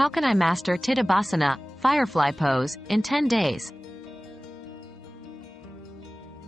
How can I master Tittibhasana, firefly pose, in 10 days?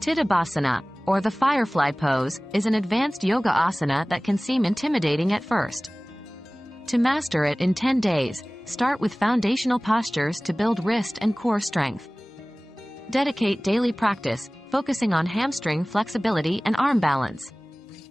Tittibhasana, or the firefly pose, is an advanced yoga asana that can seem intimidating at first. To master it in 10 days, start with foundational postures to build wrist and core strength. Dedicate daily practice, focusing on hamstring flexibility and arm balance.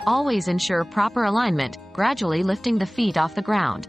Always ensure proper alignment, gradually lifting the feet off the ground.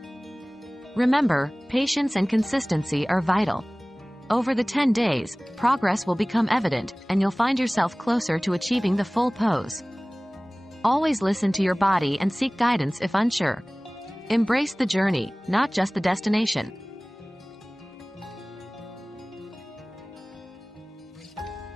Remember, patience and consistency are vital. Over the 10 days, progress will become evident, and you'll find yourself closer to achieving the full pose. Always listen to your body and seek guidance if unsure. Embrace the journey, not just the destination.